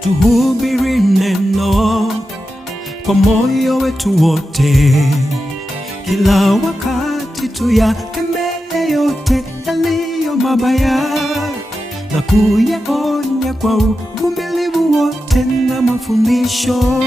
tuhubiri neno kwa moyo wetu wote, kila wakati tuyakemee yote yaliyo mabaya na kuyaonya kwa uvumilivu wote na mafundisho.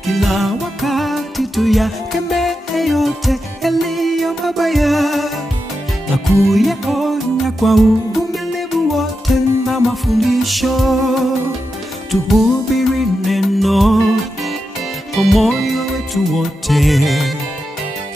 Kila wakati tuyakemee yote yaliyo mabaya na kuyaonya kwa uvumilivu wote na mafundisho. Tuhubiri neno kwa moyo wetu wote,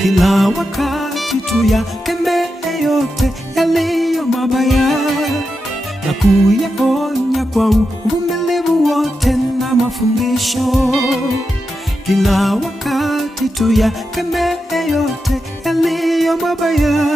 kila wakati tuyakemee yote yaliyo mabaya na kuyaonya kwa uvumilivu wote na mafundisho. Kila wakati tuyakemee yote yaliyo mabaya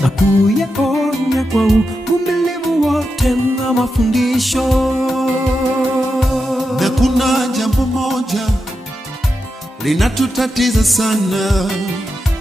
na kuyaonya kwa uvumilivu wote na mafundisho. Na kuna jambo moja linatutatiza sana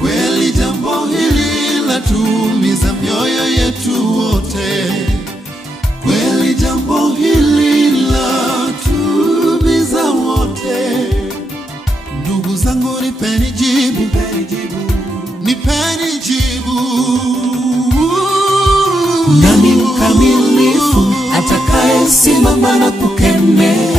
kweli, jambo hili latuumiza mioyo yetu wote. Kweli jambo hili latuumiza wote. Ndugu zangu, nipeni jibu, nipeni jibu. Nani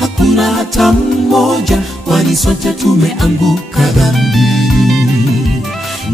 Hakuna hata mmoja, kwani sote tumeanguka dhambini.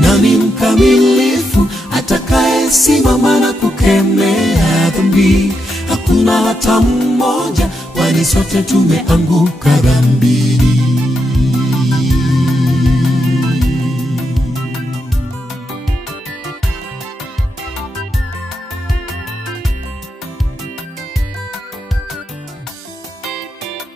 Nani mkamilifu atakayesimama na kukemea dhambi? Hakuna hata mmoja, kwani sote tumeanguka dhambini.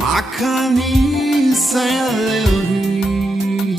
Makanisa ya leo hii,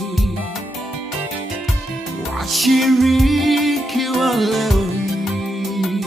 washiriki wa leo hii,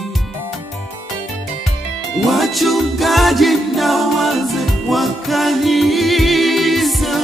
wachungaji na wazee wa kanisa,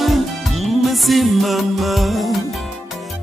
mmesimama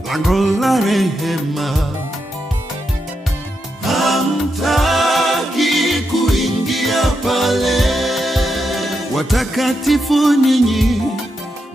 lango la rehema, watakatifu nyinyi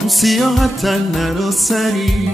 msio hata na rosari,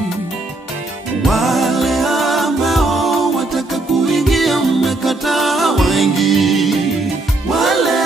wale ambao wataka kuingia mmekataa waingi, wale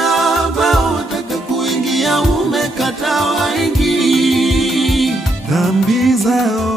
ambao wataka kuingia umekataa waingi. Dhambi zao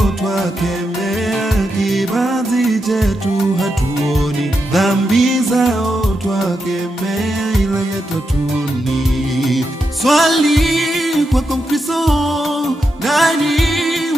Swali kwako Mkristo, nani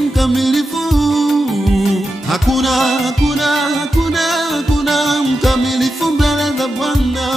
mkamilifu? Hakuna, hakuna, hakuna, hakuna mkamilifu mbele za Bwana.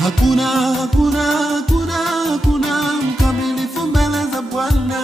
Hakuna, hakuna, hakuna, hakuna mkamilifu mbele za Bwana.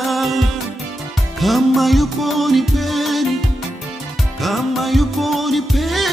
Kama yupo nipeni, kama yupo nipeni.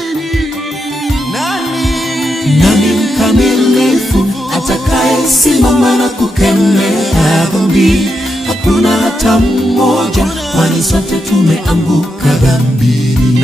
Atakayesimama na kukemea dhambi? Hakuna hata mmoja, kwani sote tumeanguka dhambini.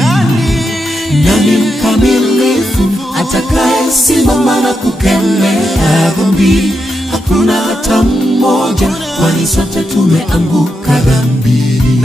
Nani mkamilifu atakayesimama na kukemea dhambi? Hakuna hata mmoja, kwani sote tumeanguka dhambini.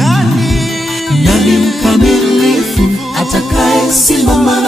Nani mkamilifu atakayesimama na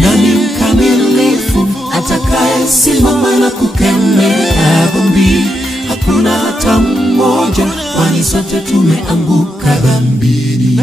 Nani mkamilifu atakayesimama na kukemea dhambi? Hakuna hata mmoja, kwani sote tumeanguka dhambini.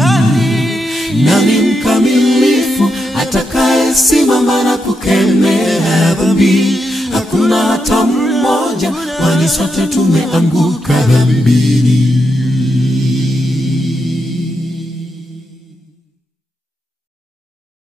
Nani mkamilifu atakayesimama na kukemea dhambi? Hakuna hata mmoja, kwani sote tumeanguka dhambini.